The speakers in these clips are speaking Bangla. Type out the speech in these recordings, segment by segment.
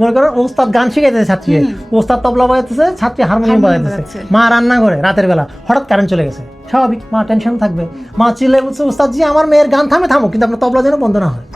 মনে করো ওস্তাদ গান শিখাইতেছে ছাত্রীকে ওস্তাদ তবলা বাজাইতেছে ছাত্রী হারমোনিয়াম বাজাইতেছে। মা রান্না করে রাতের বেলা হঠাৎ কারেন্ট চলে গেছে। স্বাভাবিক মা টেনশন থাকবে। মা চিল্লে বলছে ওস্তাদ জি আমার মেয়ের গান থামে থামো কিন্তু আপনার তবলা যেন বন্ধ না হয়।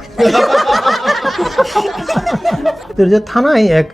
তো যে থানায় এক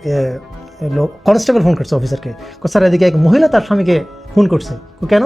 কনস্টেবল ফোন করছে অফিসারকে কো। স্যার এদিকে এক মহিলা তার স্বামীকে ফোন করছে। কেন?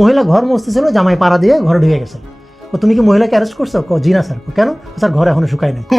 মহিলা ঘর মসতেছিল জামাই পাড়া দিয়ে ঘরে ঢুকে গেছে। ও তুমি কি মহিলাকে অ্যারেস্ট করছ? কো জি না স্যার। কেন? স্যার ঘরে এখনও শুকায় নাই।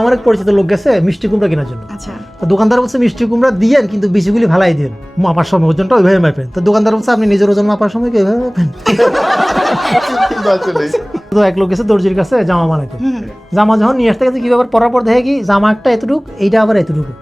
আমার এক পরিচিত লোক গেছে মিষ্টি কুমড়া কেনার জন্য। আচ্ছা। তো দোকানদার বলছে মিষ্টি কুমড়া দিয়েন কিন্তু বিচিগুলি ভালাই দিন। মাপার সময় ওজনটা ওইভাবে মাপেন। তো দোকানদার বলছে আপনি নিজের ওজন মাপার সময় কি ওইভাবে মাপেন? তো এক লোক গেছে দর্জির কাছে জামা বানাইতে জামা যখন নিয়ে আসতে গেছে কি ব্যাপার? পরার পর দেখে কি জামা একটা এতটুক এইটা আবার এতটুকু।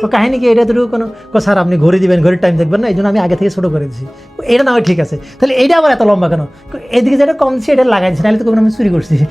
তো কাহিনী কি এটা এতটুকু কোনো স্যার আপনি ঘড়ি দিবেন ঘড়ির টাইম দেখবেন না এই জন্য আমি আগে থেকে ছোট করে দিচ্ছি এটা না হয় ঠিক আছে। তাহলে এইটা আবার এত লম্বা কেন? এদিকে যেটা কম দিচ্ছে এটা লাগাইছি নাহলে তো আমি চুরি করছি।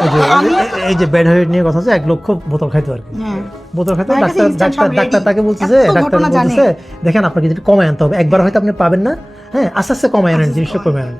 এই যে- যে বেড হেড নিয়ে কথা হচ্ছে এক লক্ষ বোতল খাইতো আর কি হ্যাঁ। বোতল খাইতো ডাক্তার ডাক্তার ডাক্তার তাকে বলতেছে এত ডাক্তার। বলতেছে দেখেন আপনাকে যেটা কমায় আনতে হবে একবার হয়তো আপনি পাবেন না হ্যাঁ আস্তে আস্তে কমায় আনেন জিনিসটা কমে আনেন।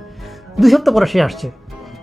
দুই সপ্তাহ পরে সে আসছে।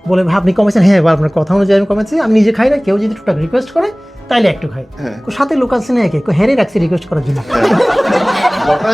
বলে আপনি কমেছেন? হ্যাঁ এবার আপনার কথা অনুযায়ী আমি কমেছি। আমি নিজে খাই না কেউ যদি টুকটাক রিকোয়েস্ট করে তাইলে একটু খাই। হ্যাঁ। কো সাথে লোক আছে না একে? কো হেরে রাখছি রিকোয়েস্ট করার জন্য।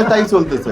তাই চলতেছে।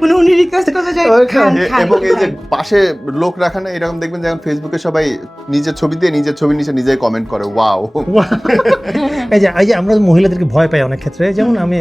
মানে উনি রিকোয়েস্ট করতে চাই ওই খান এ- খান। এবং এই যে পাশে লোক রাখা না এরকম দেখবেন যেমন ফেসবুকে সবাই নিজের ছবি দিয়ে নিজের ছবি নিচে নিজেই কমেন্ট করে ওয়াও এই যে এই যে আমরা মহিলাদেরকে ভয় পাই অনেক ক্ষেত্রে। যেমন আমি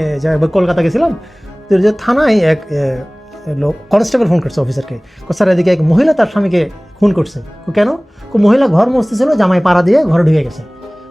কলকাতা গেছিলাম তো যে থানায় এক লোক কনস্টেবল ফোন করছে অফিসারকে স্যার এদিকে এক মহিলা তার স্বামীকে খুন করছে। কো কেন? কো মহিলা ঘর মসতেছিল জামাই পাড়া দিয়ে ঘরে ঢুকে গেছে।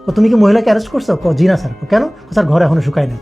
কো তুমি কি মহিলাকে অ্যারেস্ট করছ? কো জি না স্যার। কো কেন? স্যার ঘরে এখনও শুকায় নাই।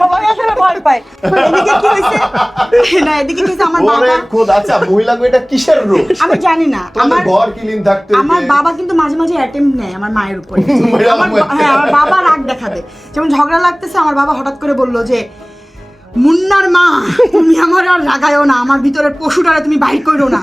সবাই আসলে ভয় পায়। এদিকে কি হয়েছে না এদিকে কি আমার বাবা? খোদ আচ্ছা মহিলা এটা কিসের রোগ আমি জানি না। আমার ঘর ক্লিন থাকতে আমার বাবা কিন্তু মাঝে মাঝে অ্যাটেম্প নেয় আমার মায়ের উপরে। আমার হ্যাঁ আমার বাবা রাগ দেখাবে যেমন ঝগড়া লাগতেছে আমার বাবা হঠাৎ করে বলল যে মুন্নার মা তুমি আমার আর রাগায়ও না আমার ভিতরের পশুটারে তুমি বাইর করো না।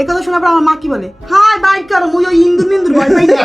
এ কথা শোনার পর আমার মা কি বলে? হাই বাইর করো মুই ওই ইন্দুর মিন্দুর ভয় পাই না।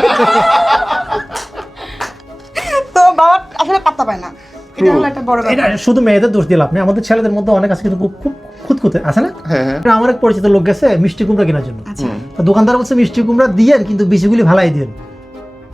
তো বাবা আসলে পাত্তা পায় না। এটা হলো একটা বড় এটা শুধু মেয়েদের দোষ দিলাম না আমাদের ছেলেদের মধ্যে অনেক আছে কিন্তু খুব খুব খুঁতখুঁতে আছে না? হ্যাঁ হ্যাঁ। আমার এক পরিচিত লোক গেছে মিষ্টি কুমড়া কেনার জন্য। আচ্ছা। তো দোকানদার বলছে মিষ্টি কুমড়া দিয়েন কিন্তু বিচিগুলি ভালাই দিন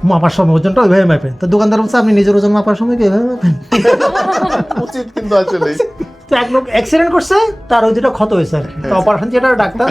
মাপার সময় ওজনটা ওইভাবে মাপেন। তো দোকানদার বলছে আপনি নিজের ওজন মাপার সময় কি ওইভাবে মাপেন? উচিত কিন্তু আসলে তো এক লোক অ্যাক্সিডেন্ট করছে তার ওই দুটো ক্ষত হয়েছে আর কি। তো অপারেশন থিয়েটার ডাক্তার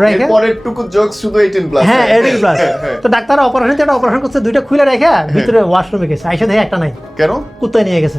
হ্যাঁ? পরের টুকু জোকস শুধু 18 প্লাস হ্যাঁ এইটিন প্লাস তো ডাক্তার অপারেশন থিয়েটার অপারেশন করছে দুইটা খুলে রেখে ভিতরে ওয়াশরুমে গেছে। আইসা দেখে একটা নাই। কেন? কুত্তায় নিয়ে গেছে।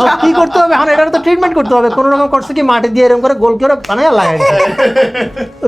সব কি করতে হবে? এখন এটার তো ট্রিটমেন্ট করতে হবে। কোনো রকম করছে কি মাটি দিয়ে এরকম করে গোল করে বানায় লাগাই দিছে।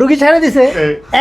রুগী ছেড়ে দিছে।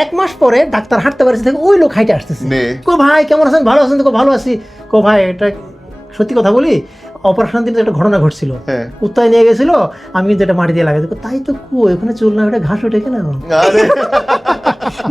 এক মাস পরে ডাক্তার হাঁটতে পারছে থেকে ওই লোক হাইটে আসতেছে। কো ভাই কেমন আছেন? ভালো আছেন? তো ভালো আছি। কো ভাই এটা সত্যি কথা বলি অপারেশন দিন একটা ঘটনা ঘটছিল। হ্যাঁ। কুত্তায় নিয়ে গেছিল আমি কিন্তু এটা মাটি দিয়ে লাগাই তাই তো কো এখানে চুল না ওটা ঘাস ওঠে কেন?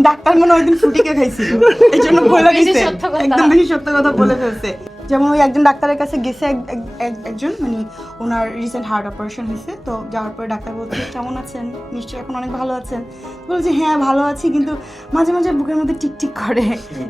ডাক্তার মনে হয় ওই দিন ফুটিকে খাইছিল এই জন্য বলে কথা। একদম বেশি সত্য কথা বলে ফেলছে। যেমন ওই একজন ডাক্তারের কাছে গেছে এক- এক- এক- একজন মানে ওনার রিসেন্ট হার্ট অপারেশন হয়েছে। তো যাওয়ার পরে ডাক্তার বলছে কেমন আছেন? নিশ্চয়ই এখন অনেক ভালো আছেন? বলছে হ্যাঁ ভালো আছি। কিন্তু মাঝে মাঝে বুকের মধ্যে টিকটিক করে।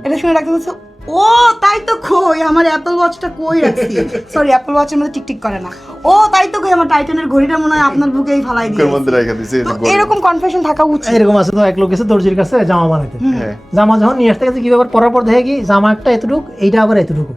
এটা শুনে ডাক্তার বলছে ও তাই তো কই আমার অ্যাপল ওয়াচটা কই রাখছি? সরি অ্যাপল ওয়াচের মধ্যে টিকটিক করে না। ও তাই তো কই আমার টাইটানের ঘড়িটা মনে হয় আপনার বুকেই ফালাই দিয়ে মধ্যে রেখে দিয়েছি তো এরকম কনফেশন থাকা উচিত। এরকম আছে তো এক লোক এসে দর্জির কাছে জামা বানাইতে হ্যাঁ। জামা যখন নিয়ে আসতে গেছে কি ব্যাপার? পরার পর দেখে কি জামা একটা এতটুকু এইটা আবার এতটুকু।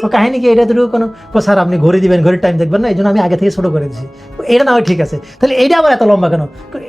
তো কাহিনী কি এটা এতটুকু কোনো স্যার আপনি ঘড়ি দিবেন ঘড়ির টাইম দেখবেন না এই জন্য আমি আগে থেকে ছোট করে দিচ্ছি এটা না হয় ঠিক আছে। তাহলে এইটা আবার এত লম্বা কেন?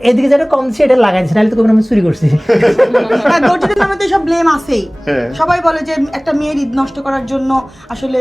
এদিকে যেটা কম দিচ্ছে এটা লাগাই দিচ্ছি নাহলে তো আমি চুরি করছি। হ্যাঁ নামে তো সব ব্লেম আছেই। হ্যাঁ। সবাই বলে যে একটা মেয়ের ঈদ নষ্ট করার জন্য আসলে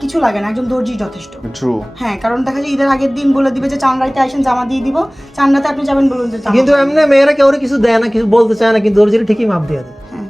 কিছু লাগে না একজন দর্জি যথেষ্ট। ট্রু হ্যাঁ কারণ দেখা যায় ঈদের আগের দিন বলে দিবে যে চানরাইতে আসেন জামা দিয়ে দিব। চান্নাতে আপনি যাবেন বলুন যে কিন্তু এমনি মেয়েরা কেউ কিছু দেয় না কিছু বলতে চায় না কিন্তু দর্জির ঠিকই মাপ দিয়ে দেয়। হ্যাঁ।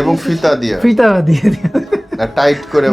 এবং ফিতা দিয়ে। ফিতা দিয়ে দিয়ে। টাইট করে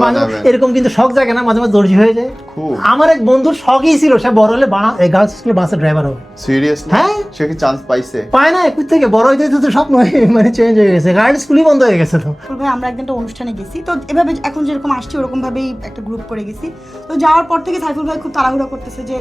এরকম কিন্তু শখ জাগে না মাঝে মাঝে দর্জি হয়ে যায়। খুব। আমার এক বন্ধুর শখই ছিল সে বড় হলে গার্লস স্কুল বাসের ড্রাইভার হবে। সিরিয়াস হ্যাঁ। সে কি চান্স পাইছে? পায় না একুশ থেকে বড় হইতে তো স্বপ্ন মানে চেঞ্জ হয়ে গেছে। গার্লস স্কুলই বন্ধ হয়ে গেছে তো। আমরা একদিন একটা অনুষ্ঠানে গেছি তো এভাবে এখন যেরকম আসছি ওরকম ভাবেই একটা গ্রুপ করে গেছি। তো যাওয়ার পর থেকে সাইফুল ভাই খুব তাড়াহুড়ো করতেছে যে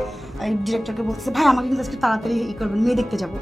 ডিরেক্টরকে বলতেছে ভাই আমাকে কিন্তু আজকে তাড়াতাড়ি ই করবেন মেয়ে দেখতে যাব।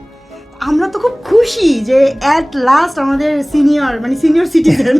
আমরা তো খুব খুশি যে অ্যাট লাস্ট আমাদের সিনিয়র মানে সিনিয়র সিটিজেন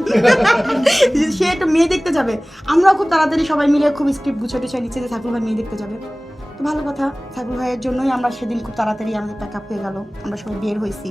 মেয়ে দেখতে যাবে। আমরাও খুব তাড়াতাড়ি সবাই মিলে খুব স্ক্রিপ্ট গুছিয়ে টুছিয়ে নিচ্ছে যে সাইফুল ভাই মেয়ে দেখতে যাবে। তো ভালো কথা, সাইফুল ভাইয়ের জন্যই আমরা সেদিন খুব তাড়াতাড়ি আমাদের প্যাক আপ হয়ে গেল। আমরা সবাই বের হয়েছি।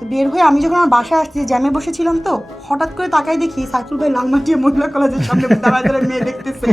তো বের হয়ে আমি যখন আমার বাসায় আসছি জ্যামে বসেছিলাম তো হঠাৎ করে তাকাই দেখি সাইফুল ভাই লালমাটিয়া মহিলা কলেজের সামনে দাঁড়ায় দাঁড়ায় মেয়ে দেখতেছে।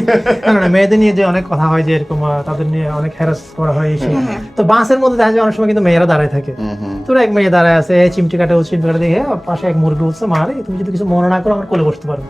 না না, না, মেয়েদের নিয়ে যে অনেক কথা হয় যে এরকম তাদের নিয়ে অনেক হ্যারাস করা হয় এই হ্যাঁ। তো বাসের মধ্যে দেখা যায় অনেক সময় কিন্তু মেয়েরা দাঁড়ায় থাকে। হুম এক মেয়ে দাঁড়ায় আছে চিমটি কাটে ও চিমটি কাটে দেখে পাশে এক মুরগি বলছে মারে তুমি যদি কিছু মনে না করো আমার কোলে বসতে পারো।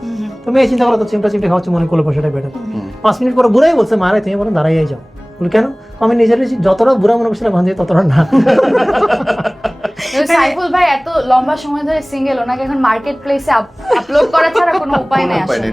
তো মেয়ে চিন্তা করো তো চিমটা চিমটি খাওয়াচ্ছে মনে কোলে বসাটা বেটার পাঁচ মিনিট পরে বুড়াই বলছে মারে তুমি বরং দাঁড়াইয়াই যাও। বলি কেন? আমি নিজের যতটা বুড়া মনে করছিলাম ভাঙছে ততটা না। সাইফুল ভাই এত লম্বা সময় ধরে সিঙ্গেল ওনাকে এখন মার্কেট প্লেসে আপলোড করা ছাড়া কোনো উপায় নেই আসলে।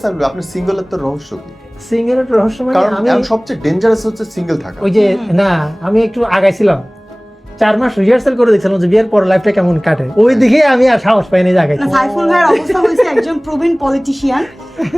স্যার আপনি সিঙ্গেলের রহস্য কি? সিঙ্গেলের রহস্য মানে আমি সবচেয়ে ডেঞ্জারাস হচ্ছে সিঙ্গেল থাকা। ওই যে না আমি একটু আগাইছিলাম। চার মাস রিহার্সাল করে দেখছিলাম যে বিয়ের পর লাইফটা কেমন কাটে। ওই দিকে আমি আর সাহস পাইনি যে না আগাইছি সাইফুল ভাইয়ের অবস্থা হয়েছে একজন প্রবীণ পলিটিশিয়ান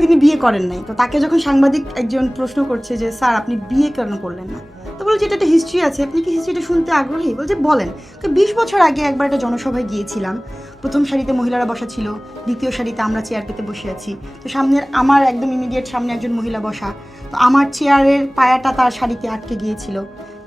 তিনি বিয়ে করেন নাই। তো তাকে যখন সাংবাদিক একজন প্রশ্ন করছে যে স্যার আপনি বিয়ে কেন করলেন না? তো বলছে যেটা একটা হিস্ট্রি আছে, আপনি কি হিস্ট্রিটা শুনতে আগ্রহী? বলছে, বলেন। তো বিশ বছর আগে একবার একটা জনসভায় গিয়েছিলাম। প্রথম সারিতে মহিলারা বসা ছিল, দ্বিতীয় সারিতে আমরা চেয়ার পেতে বসে আছি। তো সামনের, আমার একদম ইমিডিয়েট সামনে একজন মহিলা বসা। তো আমার চেয়ারের পায়াটা তার শাড়িতে আটকে গিয়েছিল।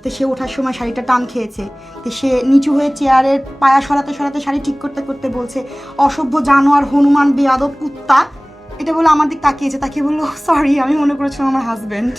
তো সে ওঠার সময় শাড়িটা টান খেয়েছে। তো সে নিচু হয়ে চেয়ারের পায়া সরাতে সরাতে শাড়ি ঠিক করতে করতে বলছে, অসভ্য জানোয়ার, হনুমান, বেয়াদব, কুত্তা এটা বলে আমার দিক তাকিয়েছে তাকিয়ে বলল সরি আমি মনে করেছিলাম আমার হাজবেন্ড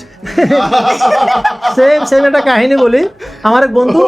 সেম সেম একটা কাহিনী বলি। আমার এক বন্ধু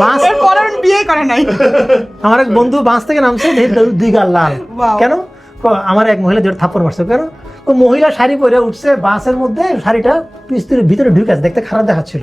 বাস এরপর আর বিয়ে করে নাই। আমার এক বন্ধু বাস থেকে নামছে দেখি দু- দুই গাল লাল কেন? আমার এক মহিলা যেটা থাপ্পড় মারছে কেন? ও মহিলা শাড়ি পরে উঠছে বাসের মধ্যে শাড়িটা পিস্তলের ভিতরে ঢুকে আছে দেখতে খারাপ দেখাচ্ছিল।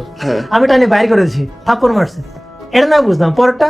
আমি টানি বাইর করে দিছি থাপ্পড় মারছে। এটা না বুঝলাম পরেরটা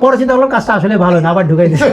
পরে চিন্তা করলাম কাজটা আসলে ভালো না আবার ঢুকাই দিছে।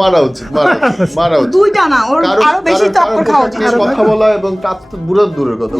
মারা উচিত মারা উচিত, মারা উচিত। দুইটা না ওর আরও বেশি খাওয়া উচিত কথা বলা এবং কাজ তো বুড়ার দূরের কথা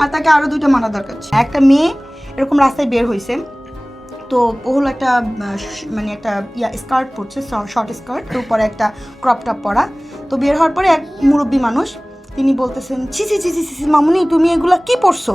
আর তাকে আরও দুইটা মারা দরকার ছিল। একটা মেয়ে এরকম রাস্তায় বের হয়েছে তো ও হলো একটা মানে একটা ইয়া স্কার্ট পরছে শর্ট স্কার্ট তো পরে একটা ক্রপ টপ পরা। তো বের হওয়ার পরে এক মুরব্বী মানুষ তিনি বলতেছেন ছি ছি ছি ছি ছি মামুনি তুমি এগুলো কি পড়ছো?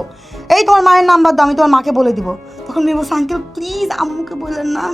এই তোমার মায়ের নাম্বার দাও আমি তোমার মাকে বলে দিব। তখন মেয়ে বলছে আঙ্কেল প্লিজ আম্মুকে বললেন না।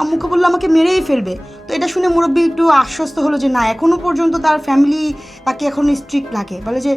আম্মুকে বললে আমাকে মেরেই ফেলবে। তো এটা শুনে মুরব্বী একটু আশ্বস্ত হলো যে না এখনও পর্যন্ত তার ফ্যামিলি তাকে এখন স্ট্রিক্ট লাগে। বলে যে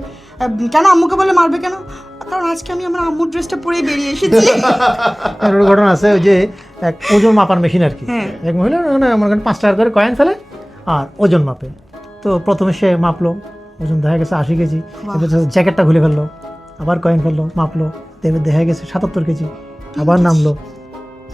কেন আম্মুকে বলে মারবে কেন? কারণ আজকে আমি আমার আম্মুর ড্রেসটা পরে বেরিয়ে এসেছি। ঘটনা আছে ওই যে এক ওজন মাপার মেশিন আর কি। হ্যাঁ। এক মহিলা আমার পাঁচ টাকা করে কয়েন ফেলে আর ওজন মাপে। তো প্রথমে সে মাপলো ওজন দেখা গেছে আশি কেজি। এবার জ্যাকেটটা খুলে ফেলল আবার কয়েন ফেলল মাপলো এবার দেখা গেছে সাতাত্তর কেজি আবার নামলো।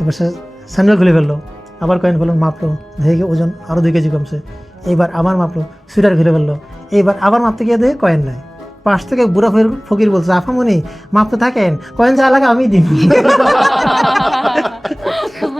এবার সে স্যান্ডেল খুলে ফেলল আবার কয়েন ফেলল মাপলো দেখে ওজন আরও দুই কেজি কমছে। এইবার আবার মাপলো সুইটার খুলে ফেলল। এইবার আবার মাপতে গিয়ে দেখে কয়েন নাই। পাশ থেকে বুড়া ফকির- ফকির বলছে আফামনি মাপতে থাকেন কয়েন যা লাগে আমি দিন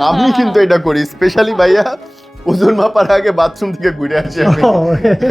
আমি কিন্তু এটা করি স্পেশালি ভাইয়া। ওজন মাপার আগে বাথরুম থেকে ঘুরে আসি আমি।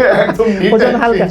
একদম ওজন হালকা।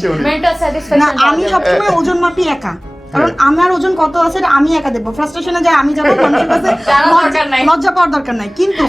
না আমি সবসময় ওজন মাপি একা। কারণ আমার ওজন কত আছে আমি একা দেখব। ফ্রাস্ট্রেশনে যায় আমি যাব লজ্জা- দরকার নাই। লজ্জা পাওয়ার দরকার নাই। কিন্তু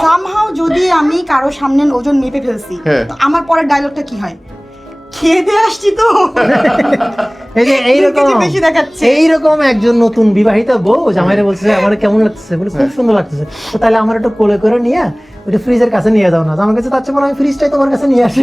somehow যদি আমি কারও সামনে ওজন মেপে ফেলছি হ্যাঁ। আমার পরের ডায়লগটা কি হয়? খেয়ে দিয়ে আসছি তো। এই যে এইরকম বেশি দেখাচ্ছে। এইরকম একজন নতুন বিবাহিতা বউ জামাইরে বলছে আমার কেমন লাগতেছে? বলে খুব সুন্দর লাগতেছে। তো তাহলে আমার একটু কোলে করে নিয়ে ওইটা ফ্রিজের কাছে নিয়ে যাও না। আমার কাছে তার চেয়ে আমি ফ্রিজটাই তোমার কাছে নিয়ে আসি।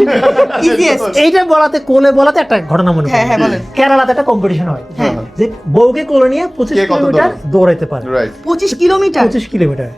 এইটা বলাতে কোলে বলাতে একটা ঘটনা মনে হ্যাঁ। হ্যাঁ। কেরালাতে একটা কম্পিটিশন হয় হ্যাঁ। যে বউকে কোলে নিয়ে পঁচিশ কিলোমিটার? দৌড়াইতে পারে। পঁচিশ কিলোমিটার? পঁচিশ কিলোমিটার।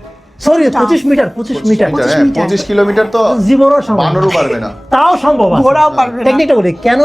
সরি পঁচিশ মিটার পঁচিশ মিটার মিটার, 25 হ্যাঁ, মিটার। 25 কিলোমিটার তো জীবনও সম্ভব পারবে না। তাও সম্ভব আছে। ঘোরাও পারবে না। টেকনিকটা বলি কেন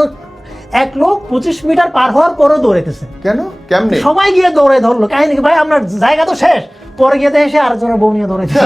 এক লোক পঁচিশ মিটার পার হওয়ার পরও দৌড়াইতেছে? কেন? কেমনে? সবাই গিয়ে দৌড়ে ধরলো। কাহিনী ভাই? আপনার জায়গা তো শেষ। পরে গিয়ে দেখে সে আরেকজনের বউ নিয়ে দৌড়াইছে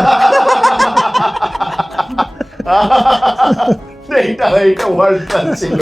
এইটা এইটা ওয়ার্ল্ড ছিল।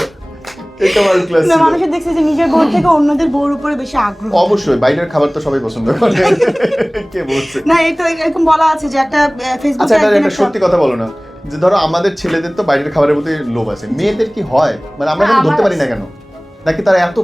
এটা ওয়ার্ল্ড ক্লাস ছিল। মানুষের দেখছে যে নিজের বউ থেকে অন্যদের বউর উপরে বেশি আগ্রহ। অবশ্যই বাইরের খাবার তো সবাই পছন্দ করে। কে বলছে? না এই তো এরকম বলা আছে যে একটা ফেসবুকে আচ্ছা এটা সত্যি কথা বলো না। যে ধরো আমাদের ছেলেদের তো বাইরের খাবারের প্রতি লোভ আছে। মেয়েদের কি হয়? মানে আমরা কেন ধরতে পারি না কেন? নাকি তারা এত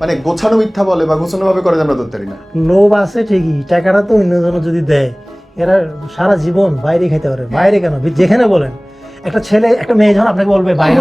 মানে গোছানো মিথ্যা বলে বা গোছানো ভাবে করে আমরা ধরতে পারি না? লোভ আছে ঠিকই টাকাটা তো অন্যজন যদি দেয় এরা সারা জীবন বাইরে খাইতে পারে। বাইরে কেন? যেখানে বলেন একটা ছেলে একটা মেয়ে যখন আপনাকে বলবে বাইরে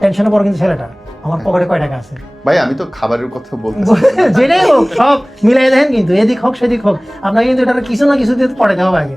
টেনশনে পড়ে কিন্তু ছেলেটা। আমার পকেটে কয় টাকা আছে? ভাই আমি তো খাবারের কথা বলতে যেটাই হোক সব মিলাই দেখেন কিন্তু এদিক হোক সেদিক হোক আপনাকে কিন্তু এটা কিছু না কিছু দিয়ে পড়াইতে হবে আগে।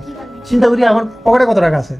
চিন্তা করি আমার পকেটে কত টাকা আছে?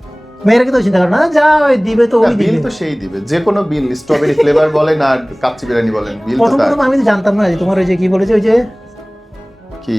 মেয়েরা কিন্তু চিন্তা করে না যা ওই দিবে তো ওই বিল দিবে। তো সেই দিবে। যে কোনো বিল স্ট্রবেরি ফ্লেভার বলেন আর কাচ্চি বিরিয়ানি বলেন বিল তো প্রথম আমি তো জানতাম না যে তোমার ওই যে কি বলেছে ওই যে কি?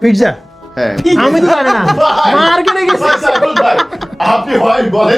পিৎজা হ্যাঁ। আমি তো জানি না। মার্কেটে গেছি। আপনি হয় বলে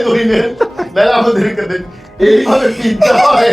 আমাদেরকে দেন। এইভাবে পিজ্জা হয়।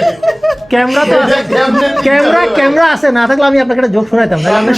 ক্যামেরা তো এটা কেমনে পিজ্জা ক্যামেরা ক্যামেরা আছে না থাকলে আমি আপনাকে একটা জোক শোনাইতাম। না আপনি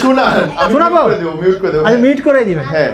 আমি শোনাবো? mute মিউট করে আচ্ছা দিবেন। হ্যাঁ।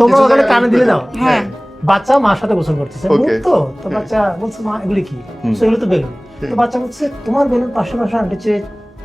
তোমরা ওখানে কানে দিলে দাও। হ্যাঁ। বাচ্চা মার সাথে গোসল করতেছে। তো তো বাচ্চা বলছে মা এগুলি কি? সেগুলো তো বেলুন। তো বাচ্চা বলছে তোমার বেলুন পাশে পাশে আনতে চেয়ে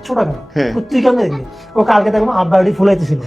ছোট কেন। তুই কেমন দেখলি ও কালকে দেখলাম আব্বা আড়ি ফুলাইতেছিল।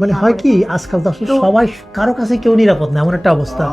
মানে হয় কি আজকাল তো সবাই কারও কাছে কেউ নিরাপদ না এমন একটা অবস্থা।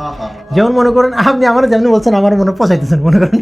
যেমন মনে করেন আপনি আমার যেমন বলছেন আমার মনে পচাইতেছেন মনে করেন।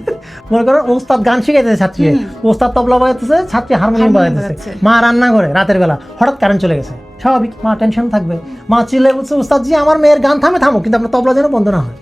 মনে করেন ওস্তাদ গান শিখাইতেছে ছাত্রী ওস্তাদ তবলা বাজাইতেছে ছাত্রী হারমোনিয়াম হারমোনিয়াম বাজাইতেছে মা রান্না করে রাতের বেলা হঠাৎ কারেন্ট চলে গেছে। স্বাভাবিক মা টেনশন থাকবে। মা চিল্লে বলছে ওস্তাদ জি আমার মেয়ের গান থামে থামো কিন্তু আপনার তবলা যেন বন্ধ না হয়।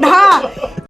না